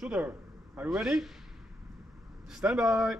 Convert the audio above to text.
Shooter, are you ready? Stand by.